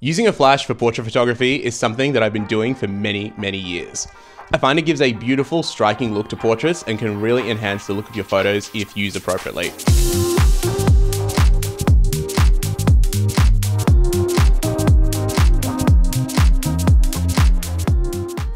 Using a flash for portrait photography is something that I've been doing for many, many years. I find it gives a beautiful, striking look to portraits and can really enhance the look of your photos if used appropriately.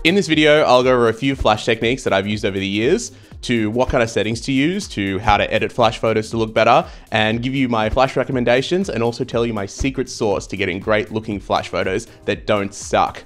In this video, I'll go over a few flash techniques that I've used over the years, to what kind of settings to use, to how to edit flash photos to look better, and give you my flash recommendations and also tell you my secret sauce to getting great looking flash photos that don't suck.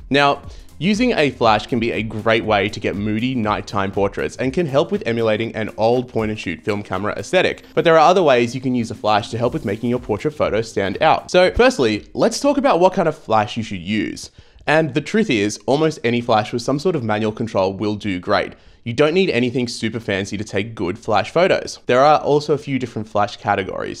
Now, Using a flash can be a great way to get moody nighttime portraits and can help with emulating an old point and shoot film camera aesthetic. But there are other ways you can use a flash to help with making your portrait photo stand out. So firstly, let's talk about what kind of flash you should use. And the truth is, almost any flash with some sort of manual control will do great. You don't need anything super fancy to take good flash photos. There are also a few different flash categories.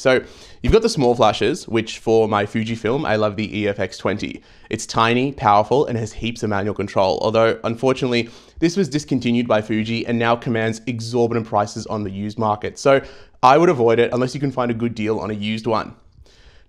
So you've got the small flashes, which for my Fujifilm, I love the EFX20. It's tiny, powerful, and has heaps of manual control. Although, unfortunately, this was discontinued by Fuji and now commands exorbitant prices on the used market. So I would avoid it unless you can find a good deal on a used one.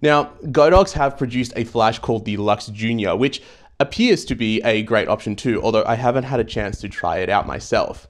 Now, Godox have produced a flash called the Lux Junior, which appears to be a great option too, although I haven't had a chance to try it out myself.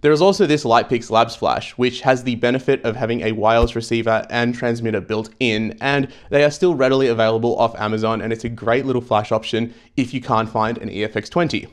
There is also this Lightpix Labs flash, which has the benefit of having a wireless receiver and transmitter built in, and they are still readily available off Amazon, and it's a great little flash option if you can't find an EFX20.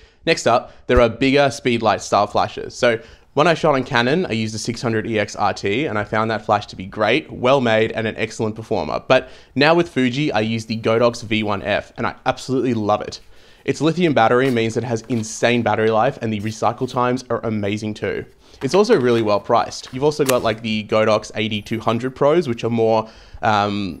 Next up, there are bigger speedlight style flashes. So when I shot on Canon, I used a 600EX RT and I found that flash to be great, well made, and an excellent performer. But now with Fuji, I use the Godox V1F and I absolutely love it. Its lithium battery means it has insane battery life and the recycle times are amazing too. It's also really well priced. You've also got like the Godox AD200 Pros, which are more um,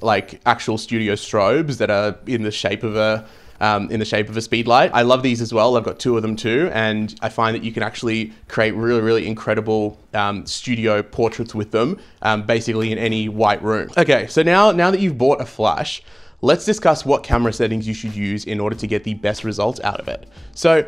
like actual studio strobes that are in the shape of a um, in the shape of a speed light. I love these as well. I've got two of them too, and I find that you can actually create really, really incredible um, studio portraits with them, um, basically in any white room. Okay, so now now that you've bought a flash, let's discuss what camera settings you should use in order to get the best results out of it. So.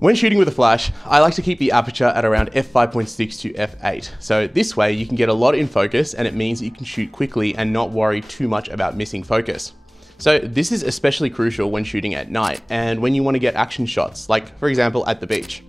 When shooting with a flash, I like to keep the aperture at around f5.6 to f8. So this way you can get a lot in focus and it means that you can shoot quickly and not worry too much about missing focus. So this is especially crucial when shooting at night and when you want to get action shots, like for example at the beach.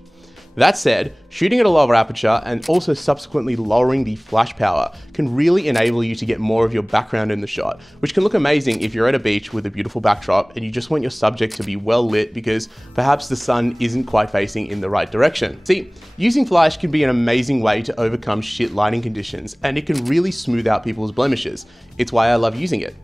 That said, shooting at a lower aperture and also subsequently lowering the flash power can really enable you to get more of your background in the shot, which can look amazing if you're at a beach with a beautiful backdrop and you just want your subject to be well lit because perhaps the sun isn't quite facing in the right direction. See, using flash can be an amazing way to overcome shit lighting conditions and it can really smooth out people's blemishes. It's why I love using it.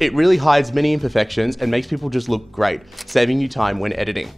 It really hides many imperfections and makes people just look great, saving you time when editing.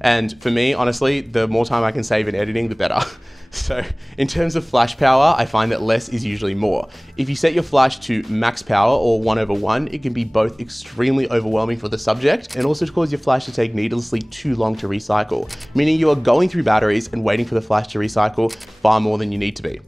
And for me, honestly, the more time I can save in editing, the better. so in terms of flash power, I find that less is usually more. If you set your flash to max power or one over one, it can be both extremely overwhelming for the subject and also cause your flash to take needlessly too long to recycle, meaning you are going through batteries and waiting for the flash to recycle far more than you need to be.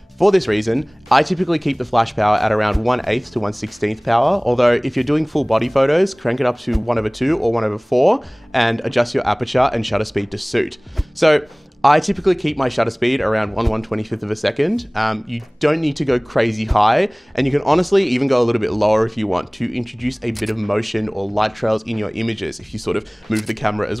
For this reason, I typically keep the flash power at around 1 8th to 1 16th power, although if you're doing full body photos, crank it up to 1 over 2 or 1 over 4 and adjust your aperture and shutter speed to suit. So I typically keep my shutter speed around 1 125th of a second. Um, you don't need to go crazy high, and you can honestly even go a little bit lower if you want to introduce a bit of motion or light trails in your images if you sort of move the camera as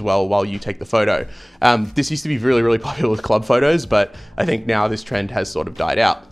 well while you take the photo. Um, this used to be really, really popular with club photos, but I think now this trend has sort of died out.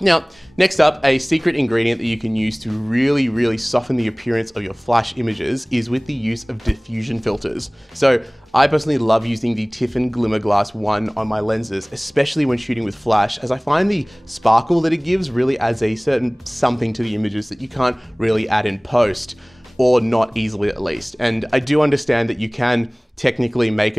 Now, next up, a secret ingredient that you can use to really, really soften the appearance of your flash images is with the use of diffusion filters. So I personally love using the Tiffen Glimmer Glass 1 on my lenses, especially when shooting with flash, as I find the sparkle that it gives really adds a certain something to the images that you can't really add in post, or not easily at least. And I do understand that you can technically make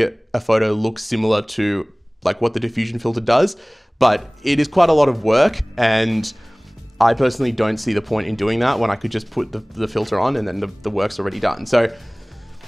it, a photo look similar to like what the diffusion filter does, but it is quite a lot of work and I personally don't see the point in doing that when I could just put the, the filter on and then the, the work's already done. So,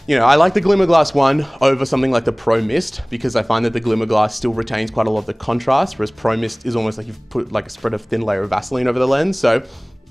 you know, I like the Glimmer Glass 1 over something like the Pro Mist because I find that the Glimmer Glass still retains quite a lot of the contrast, whereas Pro Mist is almost like you've put like a spread of thin layer of Vaseline over the lens. So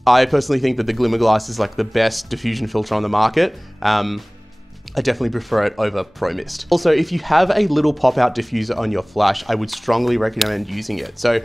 I personally think that the Glimmer Glass is like the best diffusion filter on the market. Um, I definitely prefer it over Pro Mist. Also, if you have a little pop-out diffuser on your flash, I would strongly recommend using it. So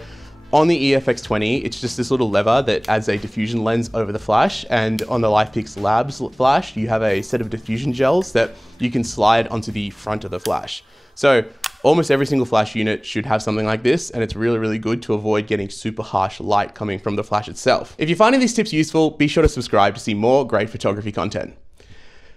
On the EFX20, it's just this little lever that adds a diffusion lens over the flash. And on the Lightpix Labs flash, you have a set of diffusion gels that you can slide onto the front of the flash. So almost every single flash unit should have something like this, and it's really, really good to avoid getting super harsh light coming from the flash itself. If you're finding these tips useful, be sure to subscribe to see more great photography content.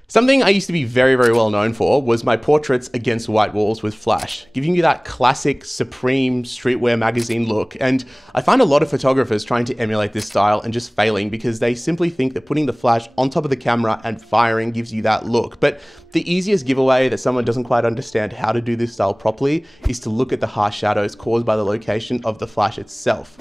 Something I used to be very, very well known for was my portraits against white walls with flash, giving you that classic Supreme streetwear magazine look. And I find a lot of photographers trying to emulate this style and just failing because they simply think that putting the flash on top of the camera and firing gives you that look. But the easiest giveaway that someone doesn't quite understand how to do this style properly is to look at the harsh shadows caused by the location of the flash itself,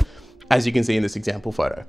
as you can see in this example photo.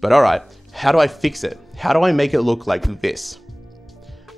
But all right, how do I fix it? How do I make it look like this?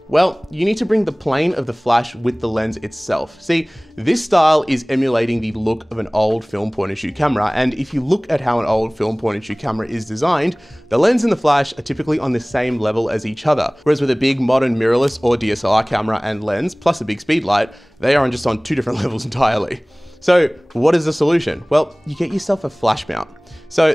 Well, you need to bring the plane of the flash with the lens itself. See, this style is emulating the look of an old film point and shoot camera, and if you look at how an old film point and shoot camera is designed, the lens and the flash are typically on the same level as each other, whereas with a big modern mirrorless or DSLR camera and lens, plus a big speed light, they are just on two different levels entirely. So what is the solution? Well, you get yourself a flash mount. So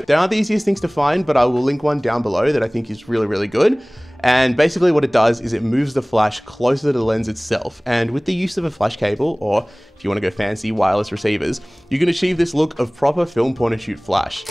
they aren't the easiest things to find, but I will link one down below that I think is really, really good. And basically what it does is it moves the flash closer to the lens itself. And with the use of a flash cable, or if you want to go fancy, wireless receivers, you can achieve this look of proper film point and shoot flash.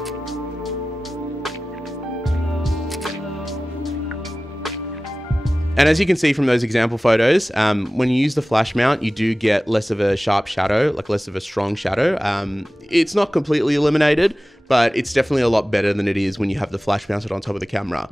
And as you can see from those example photos, um, when you use the flash mount, you do get less of a sharp shadow, like less of a strong shadow. Um, it's not completely eliminated, but it's definitely a lot better than it is when you have the flash mounted on top of the camera.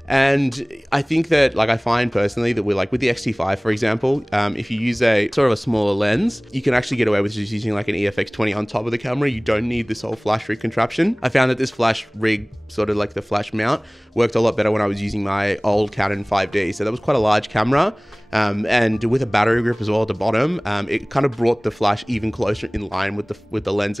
And I think that, like, I find personally that we're like with the X-T5, for example, um, if you use a sort of a smaller lens, you can actually get away with just using like an EFX20 on top of the camera. You don't need this whole flash rig contraption. I found that this flash rig, sort of like the flash mount, worked a lot better when I was using my old Canon 5D. So that was quite a large camera. Um, and with a battery grip as well at the bottom, um, it kind of brought the flash even closer in line with the with the lens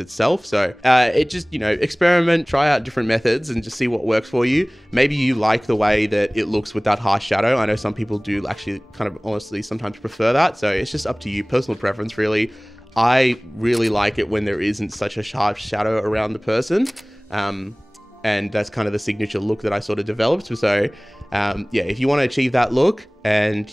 itself. So uh, it just you know experiment, try out different methods, and just see what works for you. Maybe you like the way that it looks with that harsh shadow. I know some people do actually kind of honestly sometimes prefer that. So it's just up to you, personal preference really. I really like it when there isn't such a sharp shadow around the person. Um, and that's kind of the signature look that I sort of developed. So um, yeah, if you want to achieve that look and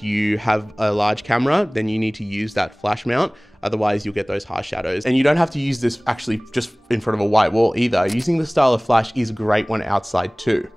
you have a large camera, then you need to use that flash mount. Otherwise you'll get those harsh shadows. And you don't have to use this actually just in front of a white wall either. Using the style of flash is great when outside too.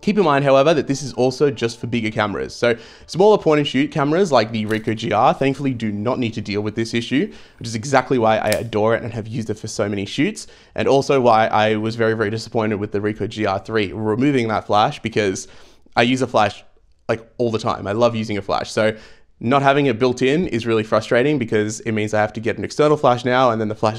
Keep in mind, however, that this is also just for bigger cameras. So smaller point and shoot cameras like the Ricoh GR thankfully do not need to deal with this issue, which is exactly why I adore it and have used it for so many shoots. And also why I was very, very disappointed with the Ricoh GR3 removing that flash because I use a flash like all the time. I love using a flash. So not having it built in is really frustrating because it means I have to get an external flash now and then the flash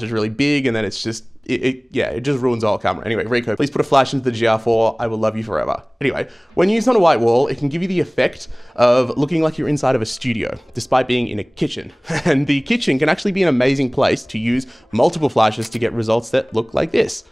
is really big and then it's just, it, it, yeah, it just ruins whole camera. Anyway, Ricoh, please put a flash into the GR4. I will love you forever. Anyway, when used on a white wall, it can give you the effect of looking like you're inside of a studio, despite being in a kitchen. and the kitchen can actually be an amazing place to use multiple flashes to get results that look like this.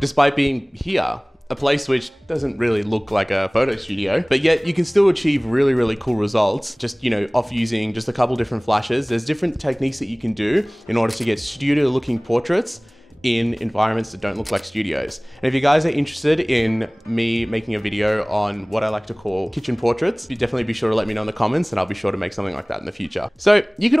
Despite being here a place which doesn't really look like a photo studio, but yet you can still achieve really, really cool results just, you know, off using just a couple different flashes. There's different techniques that you can do in order to get studio looking portraits in environments that don't look like studios. And if you guys are interested in me making a video on what I like to call kitchen portraits, you definitely be sure to let me know in the comments and I'll be sure to make something like that in the future. So you can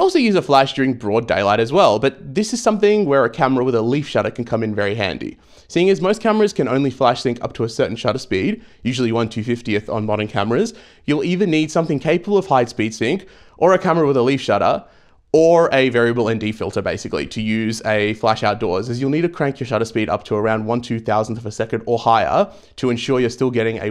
also use a flash during broad daylight as well, but this is something where a camera with a leaf shutter can come in very handy. Seeing as most cameras can only flash sync up to a certain shutter speed, usually 1 250th on modern cameras, you'll either need something capable of high speed sync or a camera with a leaf shutter or a variable ND filter basically to use a flash outdoors is you'll need to crank your shutter speed up to around 1 2000th of a second or higher to ensure you're still getting a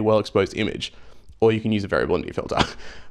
well exposed image. Or you can use a variable ND filter.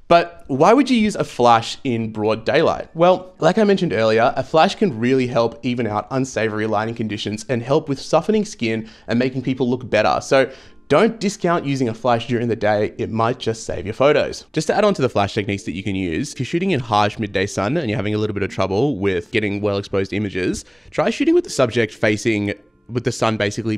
But why would you use a flash in broad daylight? Well, like I mentioned earlier, a flash can really help even out unsavory lighting conditions and help with softening skin and making people look better. So don't discount using a flash during the day, it might just save your photos. Just to add on to the flash techniques that you can use, if you're shooting in harsh midday sun and you're having a little bit of trouble with getting well exposed images, try shooting with the subject facing with the sun basically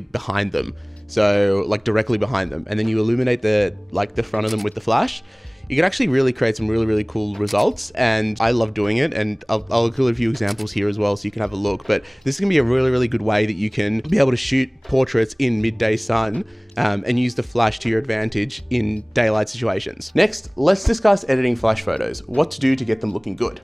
behind them. So like directly behind them. And then you illuminate the like the front of them with the flash you can actually really create some really, really cool results. And I love doing it. And I'll, I'll include a few examples here as well so you can have a look. But this is going to be a really, really good way that you can be able to shoot portraits in midday sun um, and use the flash to your advantage in daylight situations. Next, let's discuss editing flash photos, what to do to get them looking good.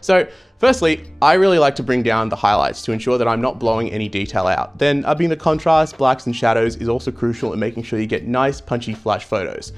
So firstly, I really like to bring down the highlights to ensure that I'm not blowing any detail out. Then upping the contrast, blacks and shadows is also crucial in making sure you get nice punchy flash photos.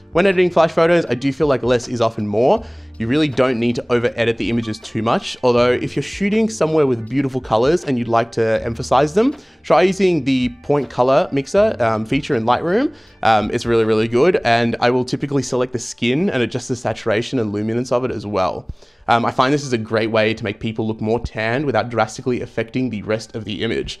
When editing flash photos, I do feel like less is often more. You really don't need to over edit the images too much. Although if you're shooting somewhere with beautiful colors and you'd like to emphasize them, try using the point color mixer um, feature in Lightroom. Um, it's really, really good. And I will typically select the skin and adjust the saturation and luminance of it as well. Um, I find this is a great way to make people look more tanned without drastically affecting the rest of the image.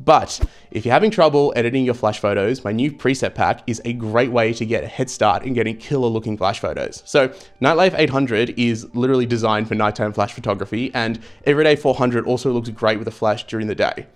But if you're having trouble editing your flash photos, my new preset pack is a great way to get a head start in getting killer looking flash photos. So Nightlife 800 is literally designed for nighttime flash photography and Everyday 400 also looks great with a flash during the day.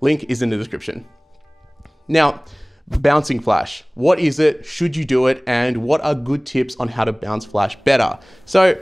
Link is in the description. Now, bouncing flash. What is it? Should you do it? And what are good tips on how to bounce flash better? So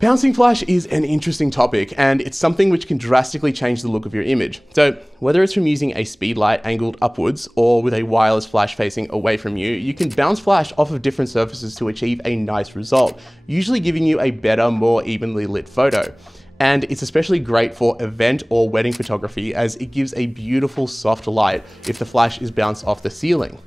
Bouncing flash is an interesting topic and it's something which can drastically change the look of your image. So whether it's from using a speed light angled upwards or with a wireless flash facing away from you, you can bounce flash off of different surfaces to achieve a nice result, usually giving you a better, more evenly lit photo. And it's especially great for event or wedding photography as it gives a beautiful soft light if the flash is bounced off the ceiling.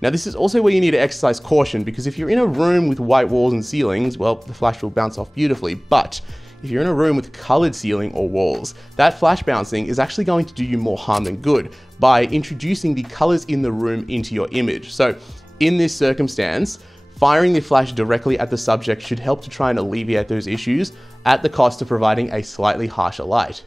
Now this is also where you need to exercise caution because if you're in a room with white walls and ceilings, well, the flash will bounce off beautifully, but if you're in a room with colored ceiling or walls, that flash bouncing is actually going to do you more harm than good by introducing the colors in the room into your image. So in this circumstance, firing the flash directly at the subject should help to try and alleviate those issues at the cost of providing a slightly harsher light.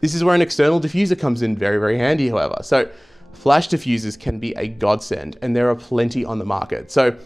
This is where an external diffuser comes in very, very handy, however. So Flash diffusers can be a godsend and there are plenty on the market. So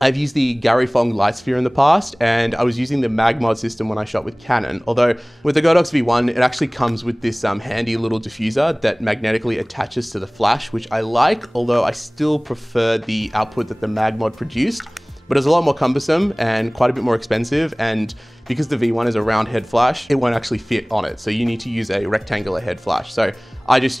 I've used the Gary Fong Lightsphere in the past, and I was using the MagMod system when I shot with Canon. Although with the Godox V1, it actually comes with this um, handy little diffuser that magnetically attaches to the flash, which I like, although I still prefer the output that the MagMod produced but it's a lot more cumbersome and quite a bit more expensive. And because the V1 is a round head flash, it won't actually fit on it. So you need to use a rectangular head flash. So I just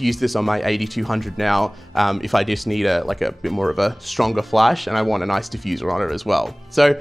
use this on my AD200 now um, if I just need a like a bit more of a stronger flash and I want a nice diffuser on it as well. So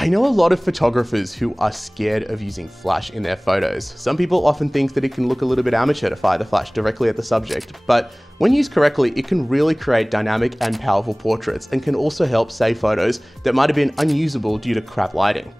I know a lot of photographers who are scared of using flash in their photos. Some people often think that it can look a little bit amateur to fire the flash directly at the subject, but when used correctly, it can really create dynamic and powerful portraits and can also help save photos that might have been unusable due to crap lighting.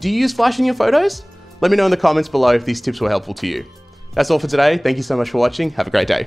Do you use flash in your photos? Let me know in the comments below if these tips were helpful to you. That's all for today. Thank you so much for watching. Have a great day.